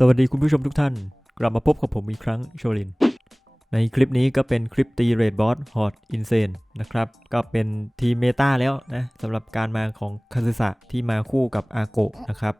สวัสดีคุณผู้ชมทุกท่าน กลับมาพบกับผมอีกครั้งโชลิน ในคลิปนี้ก็เป็นคลิปตีเรดบอสฮอตอินเซนนะครับ ก็เป็นทีมเมตาแล้วนะสำหรับการมาของคาซึสะที่มาคู่กับอาโกะนะครับ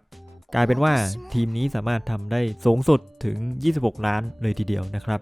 กลายเป็นว่าทีมนี้สามารถทำได้สูงสุดถึง 26 ล้านเลยทีเดียวนะครับ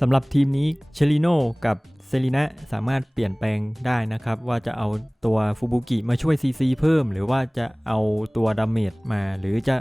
สำหรับทีมนี้เชลิโนกับเซรีนะสามารถเปลี่ยนแปลงได้นะครับ ว่าจะเอาตัวฟูบุกิมาช่วย CC เพิ่ม หรือว่าจะเอาตัวดาเมจมาหรือจะ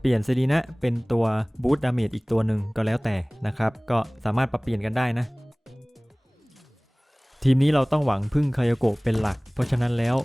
เปลี่ยนเซรีนะเป็นตัวบูตดาเมจอีกตัวหนึ่งก็แล้วแต่นะครับ ก็สามารถปรับเปลี่ยนกันได้นะ ทีมนี้เราต้องหวังพึ่งคายโกะเป็นหลัก เพราะฉะนั้นแล้ว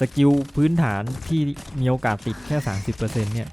สกิลพื้นฐานที่มีโอกาสติดแค่ 30%เนี่ย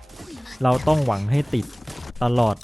เราต้องหวังให้ติดตลอด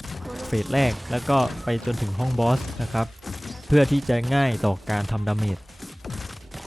เฟสแรกแล้วก็ไปจนถึงห้องบอสนะครับ เพื่อที่จะง่ายต่อการทำดาเมจ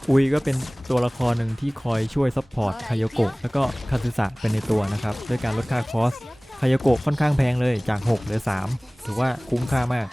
อุยก็เป็นตัวละครหนึ่งที่คอยช่วยซัพพอร์ตคายโกะแล้วก็คาซึสะเป็นในตัวนะครับด้วยการลดค่าคอสคายโกะค่อนข้างแพงเลยจาก 6 เหลือ 3 ถือว่าคุ้มค่ามาก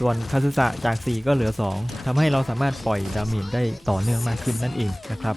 ส่วนคาซึสะจาก 4 ก็เหลือ 2ทำให้เราสามารถปล่อยดาเมจได้ต่อเนื่องมากขึ้นนั่นเองนะครับ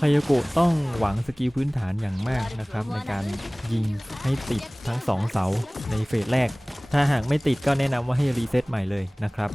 คายโกะต้องหวังสกิลพื้นฐานอย่างมากนะครับ ในการยิงให้ติดทั้ง 2 เสาในเฟสแรก ถ้าหากไม่ติดก็แนะนำว่าให้รีเซ็ตใหม่เลยนะครับ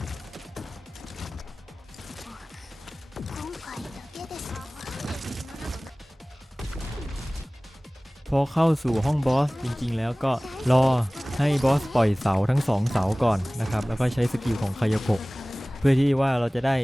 พอเข้าสู่ห้องบอสจริง ๆ แล้วก็รอให้บอสปล่อยเสาทั้ง 2 เสาก่อนนะครับ แล้วก็ใช้สกิลของคายโกะเพื่อที่ว่าเราจะได้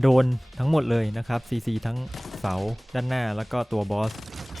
โดนทั้งหมดเลยนะครับ CC ทั้งเสาด้านหน้าแล้วก็ตัวบอส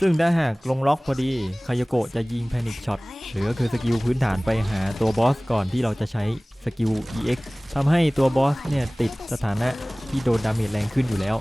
ซึ่งถ้าหากลงล็อกพอดีคายโกะจะยิงแพนิคช็อตหรือก็คือสกิลพื้นฐานไปหาตัวบอสก่อนที่เราจะใช้สกิล EX ทำให้ตัวบอสเนี่ยติดสถานะที่โดนดาเมจแรงขึ้นอยู่แล้ว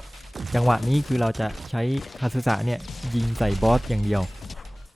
จังหวะนี้คือเราจะใช้คาซึสะเนี่ยยิงใส่บอสอย่างเดียว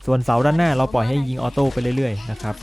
ส่วนเสาด้านหน้าเราปล่อยให้ยิงออโต้ไปเรื่อยๆนะครับ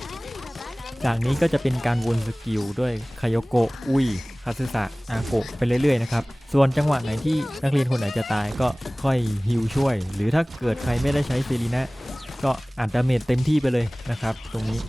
จากนี้ก็จะเป็นการวนสกิลด้วยคายโกะอุยคาซึสะอาโกะไปเรื่อยๆนะครับ ส่วนจังหวะไหนที่นักเรียนคนไหนจะตายก็ค่อยฮิวช่วย หรือถ้าเกิดใครไม่ได้ใช้เซรีนะก็อัดดาเมจเต็มที่ไปเลยนะครับ ตรงนี้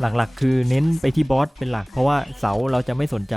หลักๆ คือเน้นไปที่บอสเป็นหลัก เพราะว่าเสาเราจะไม่สนใจ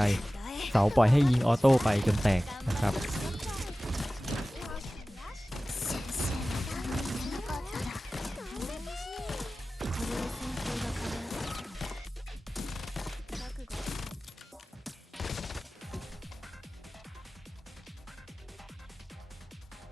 เสาปล่อยให้ยิงออโต้ไปจนแตกนะครับ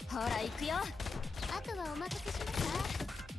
ほら行くよ。あとはお任せします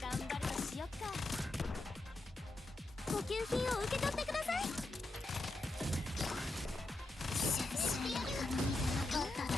頑張るとしよっか。補給品を受け取ってください。先生の頼みでなかったら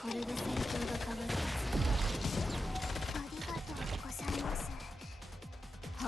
これで戦況が変わる。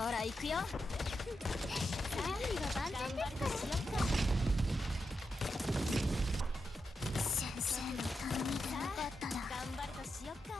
ほら行くよ準備は万全ですからしよっか先生の頼みでなかったら頑張るとしよっか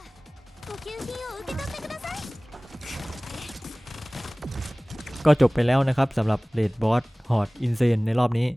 補給品を受け取ってください ก็จบไปแล้วนะครับสำหรับเลดบอสฮอตอินเซนในรอบนี้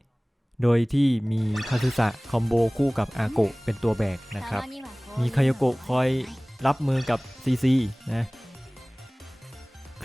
โดยที่มีคาซึสะคอมโบคู่กับอาโกะเป็นตัวแบกนะครับ たまにはこういうのมีคายโกะคอยรับมือกับ CC นะ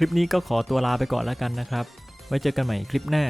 คลิปนี้ก็ขอตัวลาไปก่อนแล้วกันนะครับ ไว้เจอกันใหม่คลิปหน้า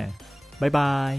บ๊ายบาย